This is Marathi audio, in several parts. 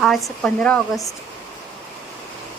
आज पंधरा ऑगस्ट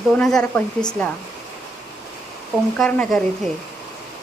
दोन हजार पंचवीसला ओंकारनगर येथे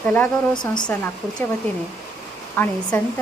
कलागौरव संस्था नागपूरच्या वतीने आणि संत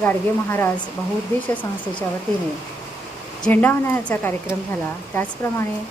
गाडगे महाराज बहुउद्देश संस्थेच्या वतीने झेंडावनाचा कार्यक्रम झाला. त्याचप्रमाणे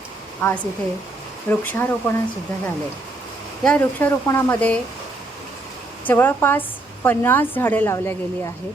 आज इथे वृक्षारोपणसुद्धा झाले. या वृक्षारोपणामध्ये जवळपास पन्नास झाडे लावल्या गेली आहेत.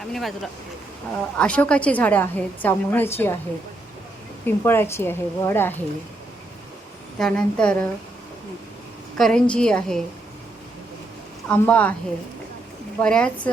आम्ही बाजूला. अशोकाची झाडं आहेत जांभळाची आहेत पिंपळाची आहे वड आहे. त्यानंतर करंजी आहे आंबा आहे. बऱ्याच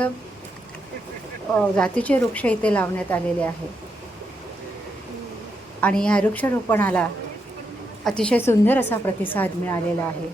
जातीचे वृक्ष इथे लावण्यात आलेले आहे. आणि या वृक्षारोपणाला अतिशय सुंदर असा प्रतिसाद मिळालेला आहे.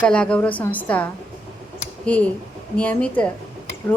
कलागौरव संस्था ही नियमित वृ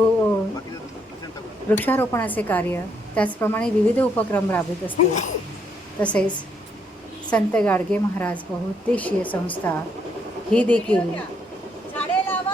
वृक्षारोपणाचे कार्य त्याचप्रमाणे विविध उपक्रम राबवित असते. तसेच संत गाडगे महाराज बहुउद्देशीय संस्था ही देखील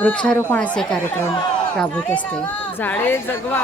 वृक्षारोपणाचे कार्यक्रम राबवत असते. झाडे जगवा.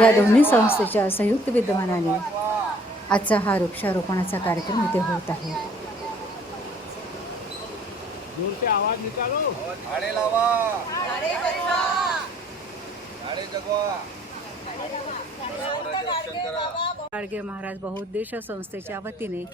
या दोन्ही संस्थेच्या संयुक्त विद्यमानाने आजचा हा वृक्षारोपणाचा कार्यक्रम इथे होत आहे. झाडे लावा. झाडे जगवा. गाडगे महाराज बहुउद्देश संस्थेच्या वतीने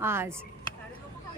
आज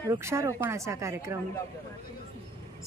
वृक्षारोपणाचा कार्यक्रम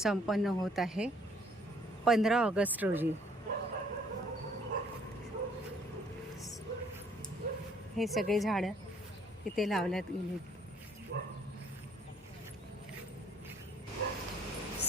संपन्न होत आहे. पंधरा ऑगस्ट रोजी. हे सगळे झाडं इथे लावण्यात गेली.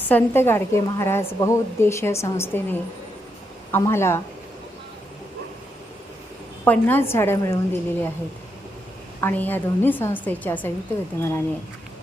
संत गाडगे महाराज बहुउद्देशीय संस्थेने आम्हाला पन्नास झाडं मिळवून दिलेली आहेत. आणि या दोन्ही संस्थेच्या संयुक्त विद्यमानाने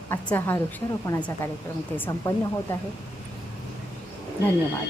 आजचा हा वृक्षारोपणाचा कार्यक्रम इथे संपन्न होत आहे. धन्यवाद.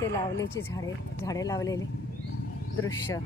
ते लावलेची झाडे झाडे लावलेली दृश्य.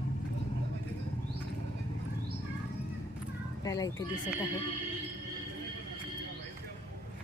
आपल्याला इथे दिसत आहे.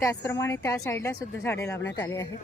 त्याचप्रमाणे त्या साईडला सुद्धा झाडे लावण्यात आली आहेत.